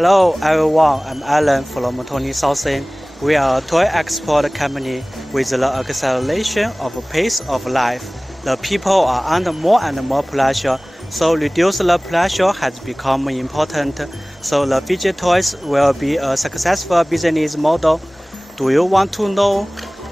Hello everyone, I'm Alan from Tony Sourcing. We are a toy export company with the acceleration of pace of life. The people are under more and more pressure, so reduce the pressure has become important. So the fidget toys will be a successful business model. Do you want to know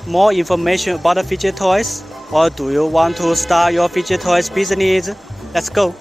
more information about fidget toys? Or do you want to start your fidget toys business? Let's go!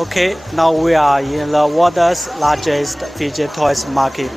Okay, now we are in the world's largest fidget toys market.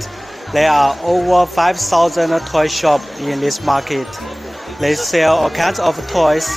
There are over 5,000 toy shops in this market. They sell all kinds of toys.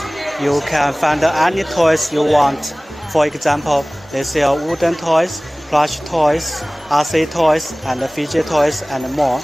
You can find any toys you want. For example, they sell wooden toys, plush toys, RC toys, and fidget toys, and more.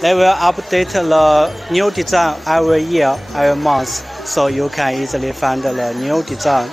They will update the new design every year, every month, so you can easily find the new design.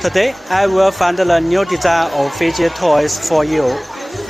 Today, I will find the new design of fidget toys for you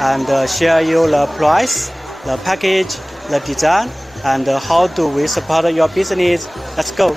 and uh, share you the price, the package, the design, and uh, how do we support your business. Let's go.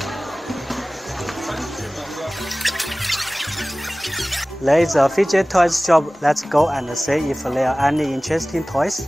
There is a fidget toys shop. Let's go and see if there are any interesting toys.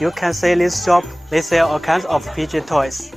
You can see this shop. They sell all kinds of fidget toys.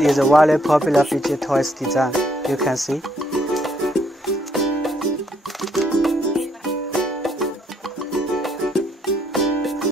Is a very popular fidget toys design. You can see.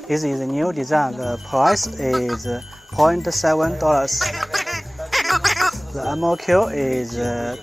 This is a new design. The price is $0.7. The MOQ is uh,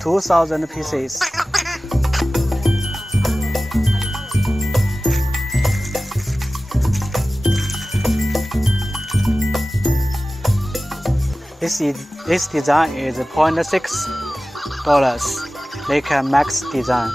2,000 pieces. This is this design is 0.6 dollars. Can max design.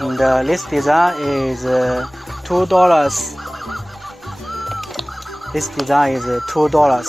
And uh, this design is uh, two dollars. This design is uh, two dollars.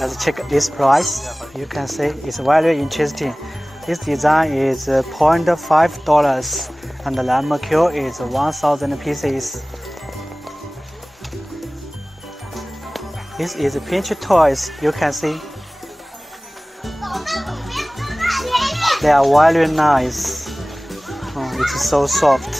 Let's check this price. You can see it's very interesting. This design is uh, 0.5 dollars and the MOQ is 1000 pieces. This is pinch toys, you can see. They are very nice. Oh, it's so soft.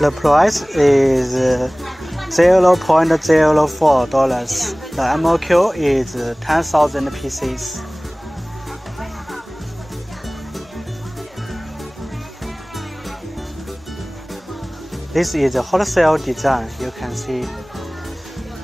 The price is uh, $0.04. The MOQ is 10,000 pieces. This is a wholesale design, you can see.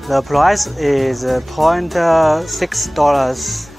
The price is uh, $0.6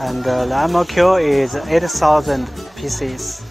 and uh, the MOQ is 8,000 pieces.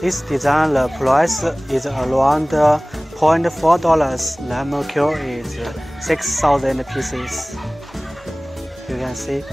This design, the price is around uh, $0.4. The MOQ is 6,000 pieces. You can see.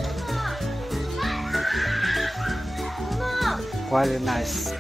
Very nice.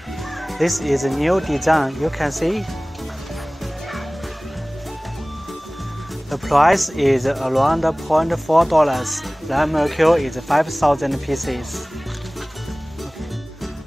This is a new design, you can see. The price is around $0.4. The MOQ is 5,000 pieces.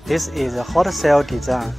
This is a wholesale design.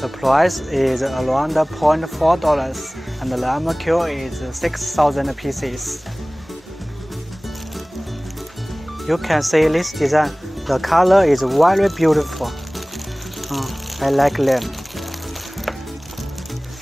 The price is around $0.4 and the MOQ is 6,000 pieces. You can see this design the color is very beautiful. Uh, I like them.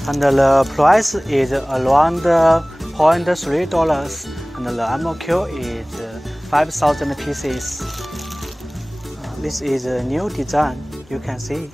And the price is around $0.3 and the MOQ is 5,000 pieces. Uh, this is a new design, you can see.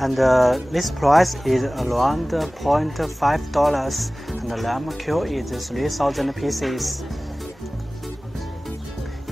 And uh, this price is around $0.5 the MOQ is 3000 pieces.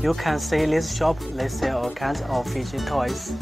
You can see this shop, they sell all kinds of fidget toys.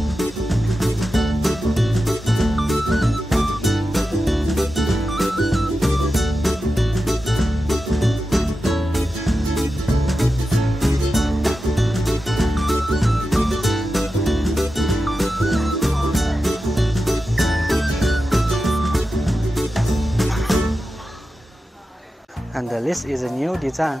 This is a new design.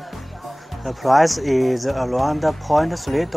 The price is around $0.3.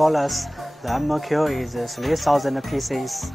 The MOQ is 3,000 pieces.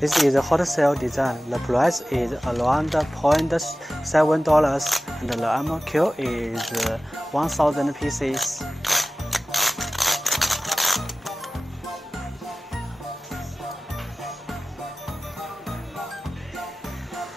This is a hot sale design. The price is around $0.7 and the MOQ is 1000 pieces.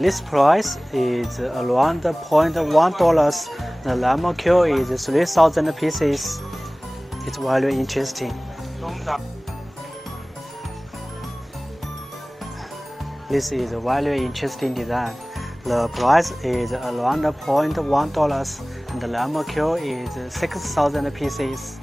This price is around $0.1. The MOQ is 3000 pieces. It's very interesting. This is a very interesting design. The price is around $0.1 and the MOQ is 6,000 pieces.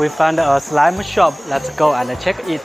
We found a slime shop. Let's go and check it.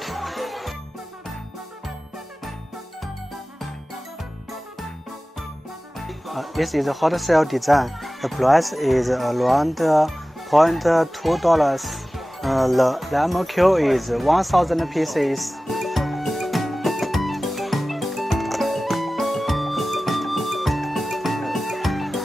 Uh, this is a hot sale design. The price is around $0.2. Uh, the, the MOQ is 1000 pieces.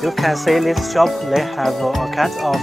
You can see this shop, they have a kinds of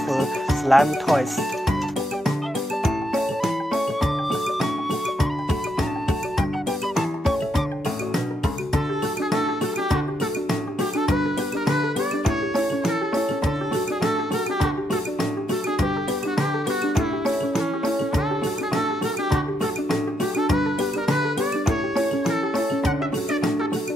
slime toys.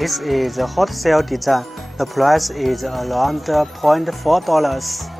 This is a hot design. The price is around $0.4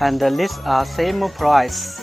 and these are same price.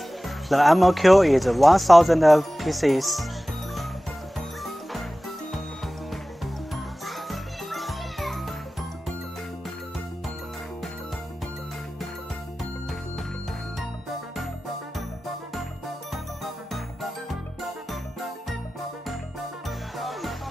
The MOQ is 1000 pieces.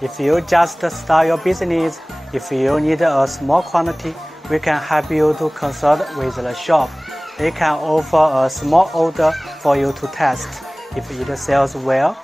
If you just start your business, if you need a small quantity, we can help you to consult with the shop. They can offer a small order for you to test. If it sells well,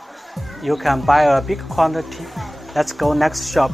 you can buy a big quantity. Let's go next shop.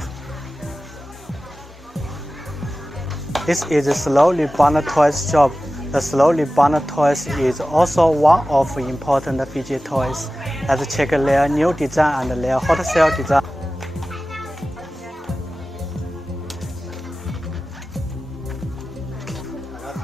This is the Slowly Bond Toys shop. The Slowly Bond Toys is also one of important fidget toys. Let's check their new design and their hot sale design.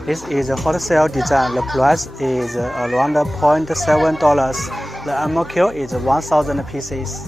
This is a hot sale design. The price is around $0.7. The MOQ is 1000 pieces.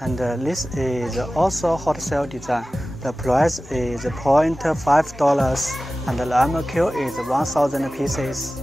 And uh, this is also hot sale design. The price is $0.5 and the MOQ is 1000 pieces.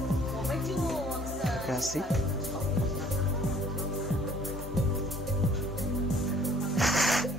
You can see.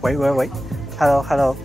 Wait, wait, wait. Hello, hello.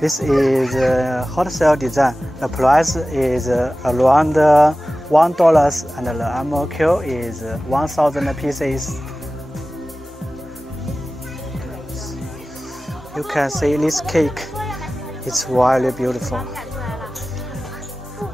This is a hot sale design. The price is uh, around uh, one dollars and the MOQ is 1,000 pieces. You can see this cake. It's really beautiful.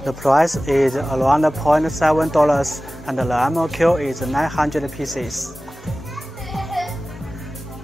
The price is around $0.7 and the MOQ is 900 pieces.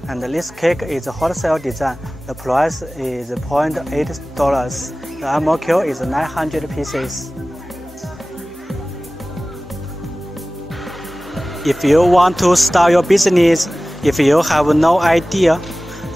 And this cake is a hot sale design. The price is $0.8. The MOQ is 900 pieces. If you want to start your business, if you have no idea,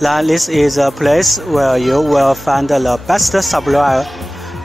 then this is a place where you will find the best supplier.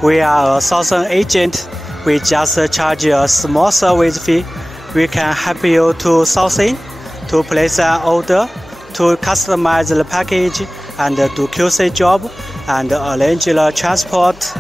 We are a sourcing agent. We just charge a small service fee. We can help you to sourcing, to place an order, to customize the package and do QC job and arrange the transport.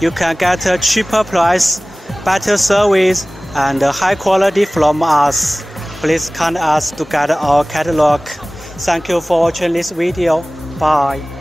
You can get a cheaper price, better service, and high quality from us. Please contact us to get our catalog. Thank you for watching this video. Bye.